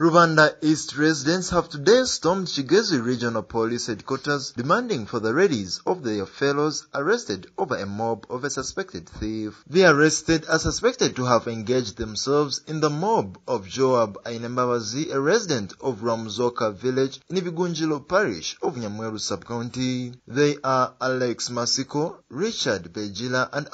Rwanda East residents have today stormed Kigezi Regional Police Headquarters demanding for the release of their fellows arrested over a mob of a suspected thief. The arrested are suspected to have engaged themselves in the mob of Joab Ainembabazi, a resident of Ramzoka village in Ibigunjilo parish of Nyamweru sub-county. They are Alex Masiko, Richard Bejila and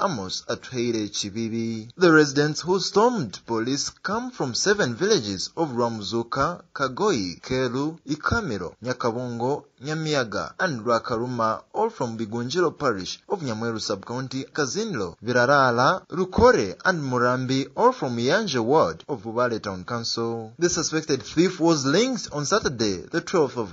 Amos Atweire Chibibi. The residents who stormed police come from seven villages of Ramzoka Zuka, Kagoi, Keru, Ikamiro, Nyakabongo, Nyamiyaga, and Rakaruma, all from Bigunjiro parish of Nyamweru subcounty Kazinlo, Virarala, Rukore, and Murambi, all from Yanje ward of Bubale town council. The suspected thief was linked on Saturday, the 12th of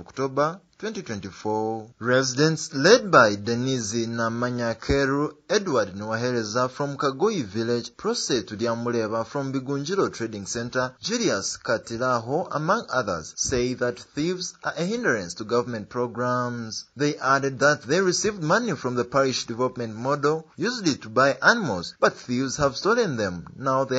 October, 2024. Residents led by Denise Namanyakeru, Edward Nwahereza from Kagoi village, Prose Tudiamuleva from Bigunjiro Trading Center, Julius Katilaho, among others, say that thieves are a hindrance to government programs. They added that they received money from the parish development model, used it to buy animals, but thieves have stolen them. Now they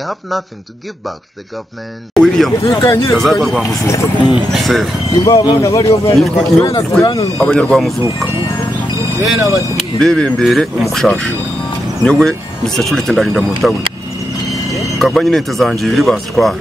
have nothing to give back to the government. william abanyarwamuzuka mbebembere umukushasha. Nyogwe misecurity ndarinda mu tabuni kagwa nyine ente zanje ibiri bazitwara.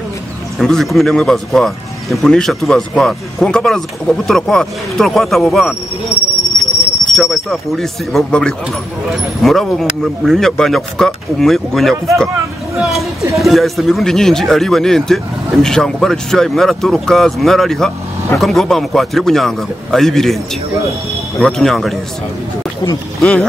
Imbuzi kumi n'imwe bazitwara. Impunisha tu bazitwara. Konka barabutura kwata abo bana. Tucabaye sa polisi baburekura muri abo banyakufuka umwe ubwo nyakufuka. Yahise mirundi nyinji ariba nente. Imishango baragicaye mwaratoroka mwarariha. Nuko mbwo bamukwatire bunyangaro ayibirenge niwatunyangariza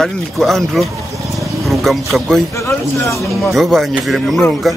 ari niko andro ruga mu kagoyi. Nibo banyibire munonga.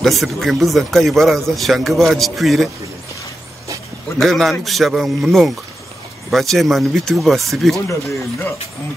Ndasebika imbuza nkayibaraza shange bagitwire ngari nandi kushaba mu munonga bacyayimana ibiti bibasibire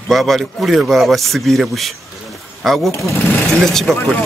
babarekuriye babasibire bushya abo kutina kibakorera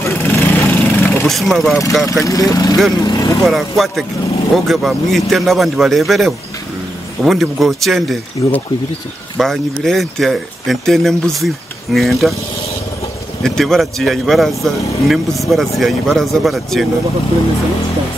ubushuma babwakanyire ngenu barakwatege oge bamwite n'abandi barebereho ubundi bwokende banyibire ente ente n'embuzi mwenda. Ente baragiye ayibaraza n'embuzi baraziye ayibaraza baragenda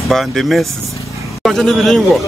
bandemesize anje n'ibihingwa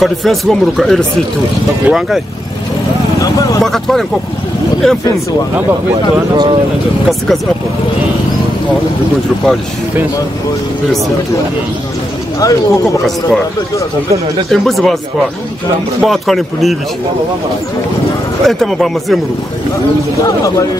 ka defense wo mu ruka RC2 wangaye bakatwara nkoko. Emfunzi kasikazi apo. Bigunjiro parish RC2 nkoko bakazitwara embuzi bazitwara batwara impuni ibiri entama bamaze mu rugo.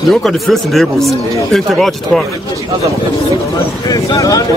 Niho ka defense ndebuze. Ente bagitwara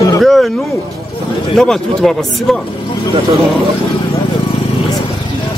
mbwenu n'abantu bitu babasiba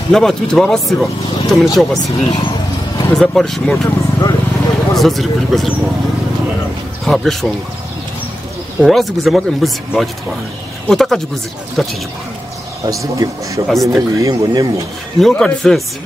n'abantu bitu babasiba tumenye icyo babasibiye iza parish moto. Zo ziri kuribwa ziri kuba habwe shonga. Uwaziguze imbuzi bagitwara utakagiguze utakigikwa azibwe kushabura ibihingwa nemo. Niyo ka defense.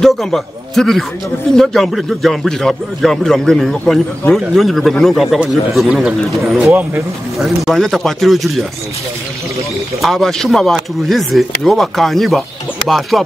Dogamba. Tibiriho nyo jamburi nyo jamburi jamburi ramwe no kwa nyo nyibirwa munonga bwa nyibirwa munonga munonga. Banyeta kwatiriwe Julius abashuma baturuhize nibo bakanyiba bashwa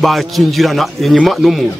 bakinjirana inyuma n'umuntu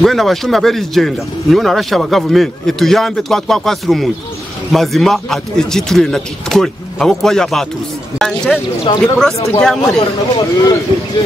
mwene abashuma berigenda niyo narasha aba government etuyambe twa twakwasira umuntu mazima ikiturenda tukore? Abo kuba yabaturuse anje ndi kurosi tujyamure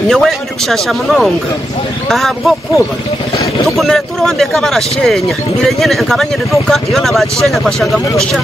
nyowe ndi gushasha munonga ahabwo kuba tukumire turombeka barashenya. Mbere nyine nkaba nyine iyo nabagishenya kwashanga mu gusha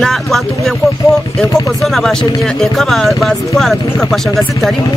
na twatumye nkoko enkoko zo nabashenye eka bazitwara twimuka kwashanga zitarimo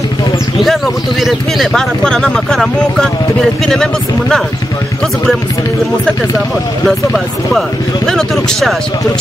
ngeno butubire twine baratwara n'amakaramuka tubire twine membuzi munani. Tuzigure ziri mu za moto nazo bazitwara. Ngeno turi gushasha turi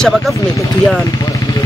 tuyambe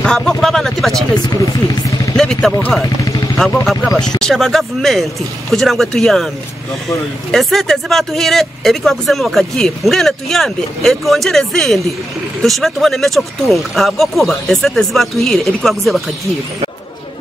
ahabwo kuba abana tibakeneye sikuru fizi n'ibitabo hari ahubwo abw'abashusha aba gavumenti kugira ngo tuyambe. Esete zibatuhire ebikwaguzemo bakagiba ngene tuyambe etwongere zindi. Dushibe tubone meco kutunga. Ahabwo kuba esete zibatuhire ebikwaguze bakagiba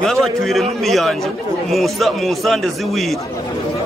babacyuire n'umiyanje mu sande ziwire.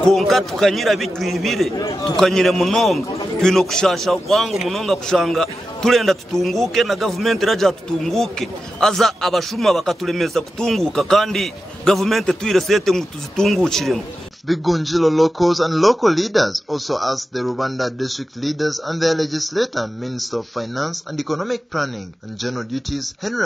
Konka tukanyira bitwibire tukanyire munonga. Twino kushasha kwanga munonga kushanga turenda tutunguke na gavumenti raja tutunguke. Aza abashuma bakaturemeza kutunguka kandi gavumenti tuyire sete ngo tuzitungukiremo Bigunjilo locals and local leaders also asked the Rwanda district leaders and their legislator, Minister of Finance and Economic Planning and General Duties, Henry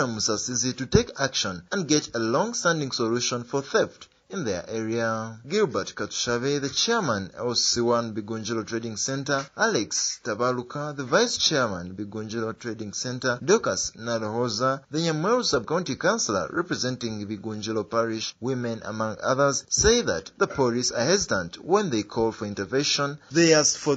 Musasizi, to take action and get a long-standing solution for theft in their area. Gilbert Katushave, the chairman of Siwan Bigunjilo Trading Center, Alex Tabaluka, the vice chairman Bigunjilo Trading Center, Docas Nadahoza, the Nyamweru sub-county councillor representing Bigunjilo parish, women among others, say that the police are hesitant when they call for intervention. They asked for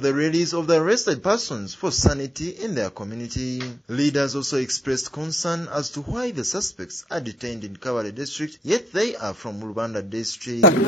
the release of the arrested persons for sanity in their community. Leaders also expressed concern as to why the suspects are detained in Kawale district, yet they are from Rwanda district.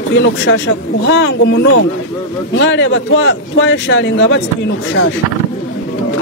Twino kushasha kuhanga munonga. Mwareba twayesharinga bati twino kushasha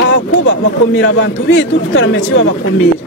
aha kuba bakomera abantu bitu tutaramenya icyo babakomera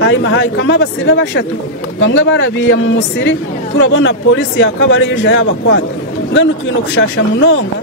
hanyuma hayikamo abasibe bashatu. Bamwe barabiye mu musiri turabona polisi yakabari yije yabakwata. Mbwenu twino kushasha munonga.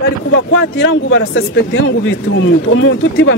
Bari kubakwatira ngo barasasipetinga ngo bitura umuntu umuntu utiba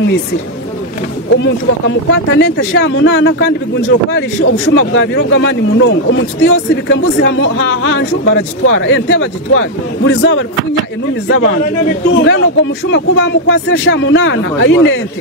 umuntu bakamukwata nente sha munana kandi bigunjiro kwarishi obushuma bwa biro bw'amani munonga. Umuntu uti yose bikembuzi hahanju baragitwara ente bagitwara buri zuba bari kufunya enumi z'abantu. Mbwene ubwo mushuma ko bamukwasire sha munana ayinente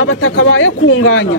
abataka bayekunganya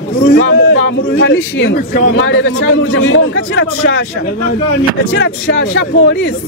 bamuruha n'ishinga mwarebe cyane uje konka kiratushasha kiratushasha polisi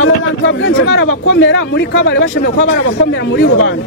abo bantu babwenje barabakomera muri kabare bashemeye kuba barabakomera muri rubanda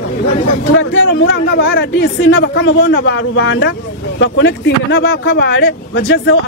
turatera umuranga ba RDC n'abakamubona ba rubanda bakonekitinge n'abakabare bagezeho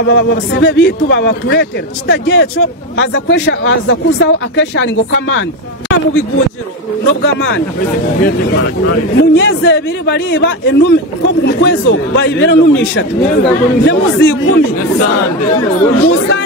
abasibe bitu babaturetera kitagiye cyo haza kuzaho akeshani ngo kamani mu bigungiro no bw'amani munyeze biri bariba ko mu kwezo bayibera numi eshatu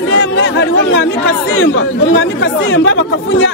ne hariho umwami kasimba. Umwami kasimba bakafunya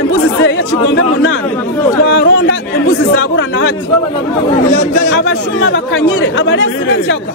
embuzi zeye kigombe munani twaronda embuzi zaburana hati abashuma bakanyire abaresi b'enjaga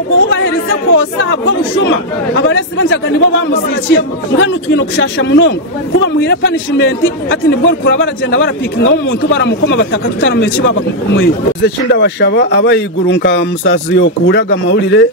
ubwo wubahirize kosa habwo bushuma abaresi b'enjaga nibo bamuzikiye. Mbwenu utwino kushasha munonga kuba muhire punishment ati ni bwo kura baragenda barapikinga umuntu baramukoma bataka tutaramenya icyo babakumwe zekinda bashaba abayiguru nka musasi yo kuraga amahurire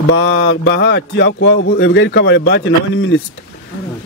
bahati ebweri kabare bati nawe ni minister.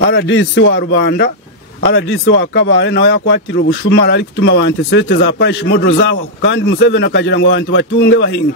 RDC wa rubanda RDC wa kabare nawe yakwatira ubushuma ari kutuma abantu sete za parish model zaho kandi Museveni akagira ngo abantu batunge bahinga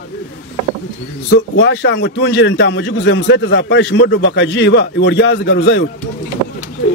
so washango tunjire ntamujiguze musete za parish model bakajiba iwo ryazigaruzayo.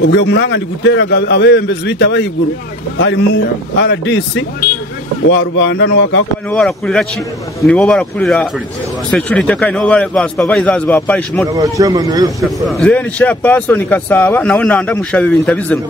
Ubwo munanga ndi guteraga abebembezi bita bahiguru hari mu RDC wa rubanda no wakakwa nibo barakurira ki? Nibo barakurira security kandi nibo ba supervisors ba parish model then chairperson kasaba nawe nanda mushabe ibintu abizemo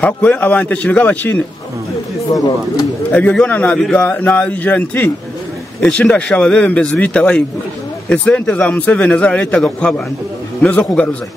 hakwe abantu kiniga bakine ebyo byona nabiga nabigira nti ekindi ashaba bebembezi bita bahigura esente za Museveni zaraletaga ku abantu nezo kugaruzayo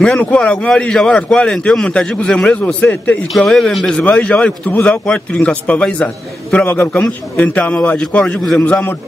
mwene uko baraguma barija baratwara ente y'umuntu agiguze muri zo sete itwa abebembezi barija bari kutubuza ko turi nka supervisors. Turabagaruka muki entama bagitwara giguze mu za modo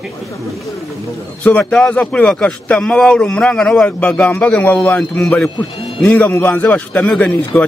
so bataza kuri bakashutama bahuro muranga nabo bagambage ngo abo bantu mumbare kuri ninga mubanze bashutamega nitwe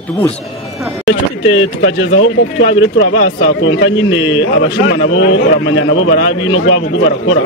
batubuza ecurite tukagezaho nko twabire turabasa konka nyine abashima nabo uramanya nabo barabi no gwabo go barakora.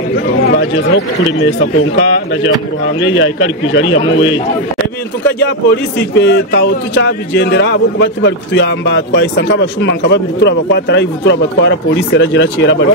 Bagezaho kuturemesa konka ndagira ngo ruhange ya ikari kwijari ya muwe ebintu kajya polisi pe tawo tucabigendera abo kubati bari kutuyamba twahisa nk'abashuma nka babiri turabakwatara ivu turabatwara polisi yaragira kera bari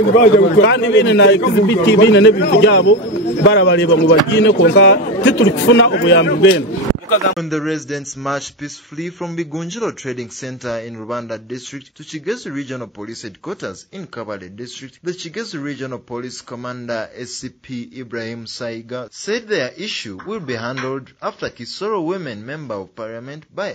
kandi bine na exhibit bine ne bintu byabo barabareba ngo bagine konka tituri kufuna ubuyambi bwene When the residents marched peacefully from the Bigunjiro Trading Center in Rwanda District to Chigezi Regional Police Headquarters in Kabale District, the Chigezi Regional Police Commander SCP Ibrahim Saiga said their issue will be handled after Kisoro Women Member of Parliament by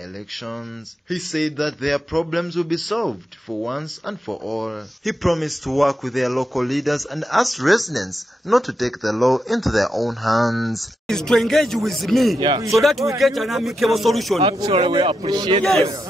elections. He said that their problems will be solved for once and for all. He promised to work with their local leaders and asked residents not to take the law into their own hands. Is to engage with me Yeah. so that we get an amicable solution. Actually, we appreciate yes.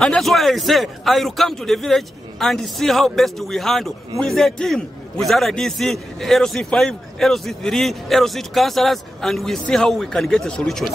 And that's why I say I will come to the village and see how best we handle with a team. With RDC, LC5, LC3, LC2 councillors, and we see how we can get a solution.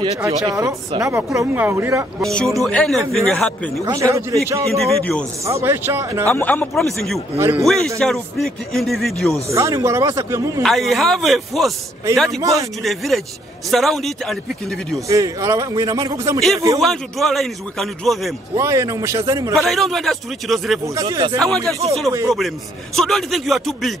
n'abakuru abo mwahurira Should anything happen, we shall pick individuals. I'm, I'm promising you, we shall pick individuals. I have a force that goes to the village, surround it, and pick individuals. Eh, If we want to draw lines, we can draw them. But I don't want us to reach those levels. I want us to solve problems. So don't think you are too big.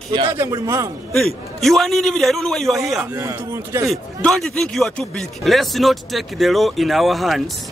muhanga Hey, you are an individual. I don't know why you are here. Yeah. Hey, don't think you are too big. Let's not take the law in our hands,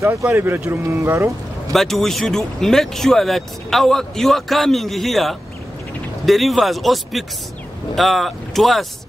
but we should make sure that our you are coming here delivers or speaks uh, to us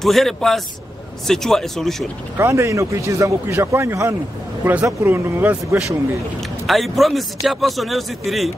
to help us secure a solution. kandi ino kwikiriza ngo kwija kwanyu hano kuraza kurunda umubazi gw'eshongeri I promise Chairperson LC3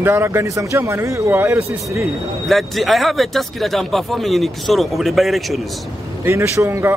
ndaraganisa muchamani wa LC3 that I have a task that I'm performing in Kisoro of the by-elections.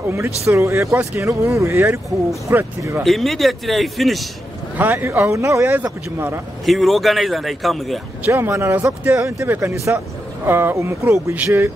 omuri kisoro ekwasikiye n'ubururu eyari kukuratirira Immediately I finish, Ha- aho naho yaheza kujimara. He will organize and I come there. chairman araza kuteho entebekanisa ah, omukuru ogwije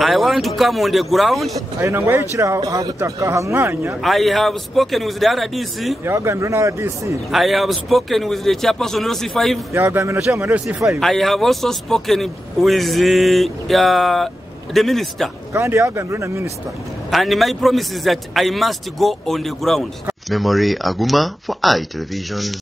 I want to come on the ground. ayina ngo yikira ha butaka ha mwanya I have spoken with the RDC. yagambira na RDC I have spoken with the chairperson LC5. yagambira na chairman of C5 I have also spoken with the, uh, the minister. kandi yagambira na minister And my promise is that I must go on the ground. Memory Aguma for iTelevision.